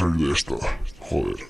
salir de esta. Joder.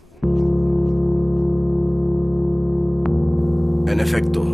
En efecto,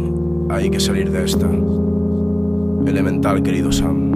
hay que salir de esta. Elemental, querido Sam.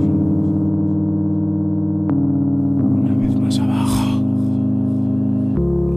Una vez más abajo.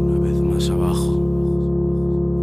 Una vez más abajo.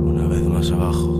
Una vez más abajo.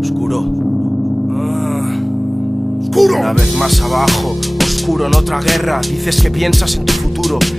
Oscuro. Una vez más abajo, oscuro en otra guerra. Dices que piensas en tu futuro,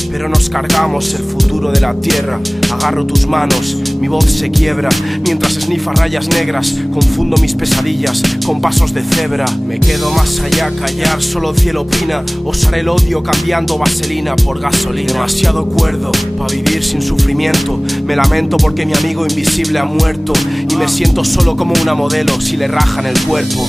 pero nos cargamos el futuro de la tierra. Agarro tus manos, mi voz se quiebra mientras esnifa rayas negras. Confundo mis pesadillas con pasos de cebra. Me quedo más allá, callar, solo el cielo opina. Osaré el odio cambiando vaselina por gasolina. Demasiado cuerdo para vivir sin sufrimiento. Me lamento porque mi amigo invisible ha muerto y me siento solo como una modelo si le rajan el cuerpo.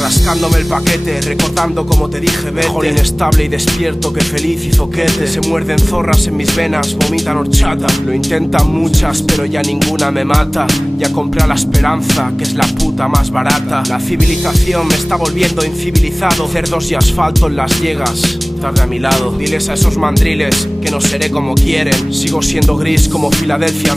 Rascándome el paquete, recordando como te dije, vete. Mejor inestable y despierto que feliz y zoquete. Se muerden zorras en mis venas, vomitan horchata. Lo intentan muchas, pero ya ninguna me mata. Ya compré a la esperanza, que es la puta más barata. La civilización me está volviendo incivilizado. Cerdos y asfalto en las llegas. Tarde a mi lado, diles a esos mandriles que no seré como quieren. Sigo siendo gris como Philadelphia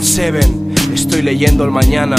Seven. Estoy leyendo el mañana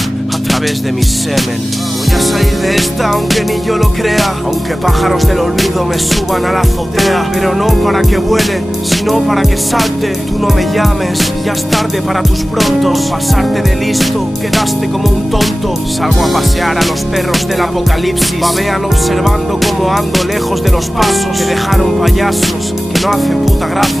de mi semen. Voy a salir de esta aunque ni yo lo crea. Aunque pájaros del olvido me suban a la azotea. Pero no para que vuele, sino para que salte. Tú no me llames, ya es tarde para tus prontos. Pasarte de listo, quedaste como un tonto. Salgo a pasear a los perros del apocalipsis. Babean observando cómo ando lejos de los pasos que dejaron payasos que no hacen puta gracia.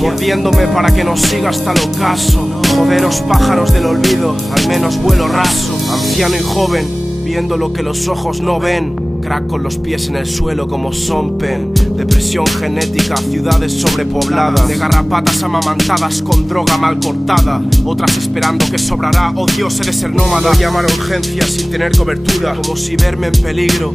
Mordiéndome para que no siga hasta el ocaso. Joderos pájaros del olvido, al menos vuelo raso. Anciano y joven, viendo lo que los ojos no ven. Crack con los pies en el suelo como Sompen. Depresión genética, ciudades sobrepobladas. De garrapatas amamantadas con droga mal cortada. Otras esperando que sobrará. Oh Dios, eres ser nómada. A llamar a urgencias sin tener cobertura. Como si verme en peligro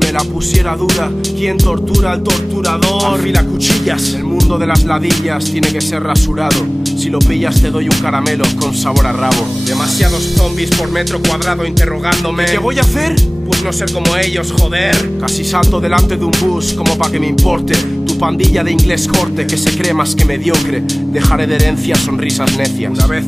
me la pusiera dura. ¿Quién tortura al torturador? Afila cuchillas. El mundo de las ladillas tiene que ser rasurado. Si lo pillas te doy un caramelo con sabor a rabo. Demasiados zombies por metro cuadrado interrogándome. ¿Qué voy a hacer? No ser como ellos, joder. Casi salto delante de un bus como pa' que me importe. Tu pandilla de inglés corte que se cree más que mediocre. Dejaré de herencia sonrisas necias. Una vez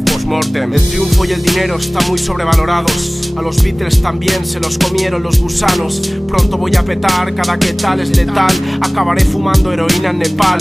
post-mortem, el triunfo y el dinero están muy sobrevalorados. A los Beatles también se los comieron los gusanos. Pronto voy a petar, cada que tal es letal. Acabaré fumando heroína en Nepal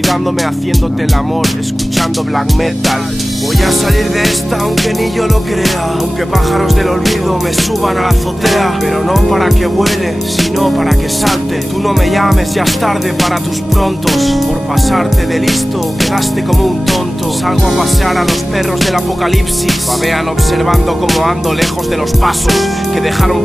suicidándome haciéndote el amor, escuchando black metal. Voy a salir de esta aunque ni yo lo crea. Aunque pájaros del olvido me suban a la azotea. Pero no para que vuele, sino para que salte. Tú no me llames, ya es tarde para tus prontos. Por pasarte de listo, quedaste como un tonto. Salgo a pasear a los perros del apocalipsis. Babean observando cómo ando lejos de los pasos que dejaron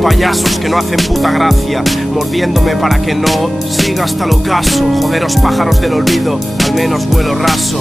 payasos que no hacen puta gracia. Mordiéndome para que no siga hasta el ocaso. Joderos pájaros del olvido, al menos vuelo raso.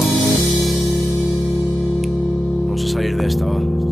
Vamos a salir de esta, va.